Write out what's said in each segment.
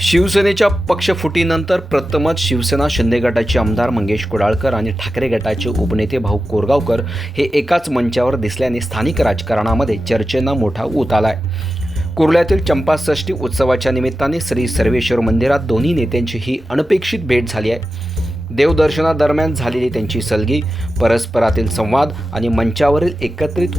शिवसेनेच्या पक्षफुटीनंतर प्रथमच शिवसेना शिंदे गटाचे आमदार मंगेश कुडाळकर आणि ठाकरे गटाचे उपनेते भाऊ कोरगावकर हे एकाच मंचावर दिसल्याने स्थानिक राजकारणामध्ये चर्चेनं मोठा ऊत आहे कुर्ल्यातील चंपाषष्ठी उत्सवाच्या निमित्ताने श्री सर्वेश्वर मंदिरात दोन्ही नेत्यांची ही अनपेक्षित भेट झाली आहे. देवदर्शनादरम्यान झालेली त्यांची सलगी परस्परातील संवाद आणि मंचावरील एकत्रित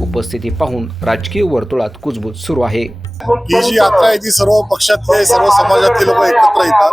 उपस्थिती पाहून राजकीय वर्तुळात कुजबूज सुरू आहे. ही जी यात्रा आहे ती सर्व पक्षातले सर्व समाजातले लोक एकत्र येतात.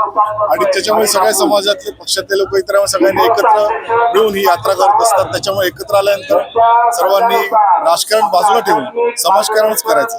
आणि त्याच्यामुळे सगळ्या समाजातले पक्षातले लोक इतर सगळ्यांनी एकत्र मिळून ही यात्रा करत असतात. त्याच्यामुळे एकत्र आल्यानंतर सर्वांनी राजकारण बाजूला ठेवून समाजकारणच करायचं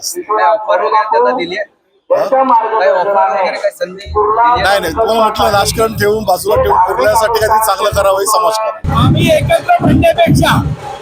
नाही नाही. तुम्हाला म्हटलं राजकारण ठेवून बाजूला ठेवून कुर्ल्यासाठी काहीतरी चांगलं करावं हे समाजकारण आम्ही एकत्र म्हणण्यापेक्षा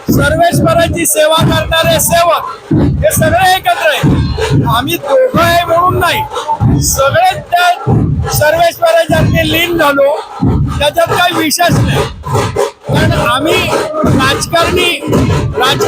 सर्वेश्वराची सेवा करणारे सेवक हे सगळे एकत्र आहे आम्ही दोघं आहे म्हणून नाही. सगळे त्या सर्वेश्वराच्या लीन झालो त्याच्यात काही विशेष नाही. कारण आम्ही राजकारणी राजकारण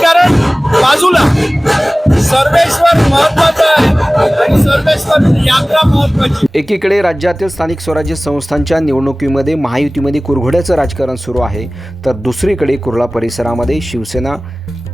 एकीकडे राज्यातील स्थानिक स्वराज्य संस्थांच्या निवडणुकीमध्ये महायुतीमध्ये कुरघोड्याचं राजकारण सुरू आहे तर दुसरीकडे कुर्ला परिसरामध्ये शिवसेना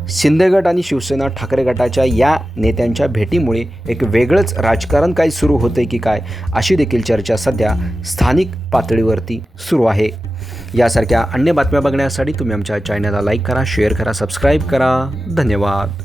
शिंदे गट आणि शिवसेना ठाकरे गटाच्या या नेत्यांच्या भेटीमुळे एक वेगळंच राजकारण काय सुरू होते की काय अशी देखील चर्चा सध्या स्थानिक पातळीवरती सुरू आहे. यासारख्या अन्य बातम्या बघण्यासाठी तुम्ही आमच्या चॅनलला लाईक करा शेअर करा सबस्क्राईब करा. धन्यवाद.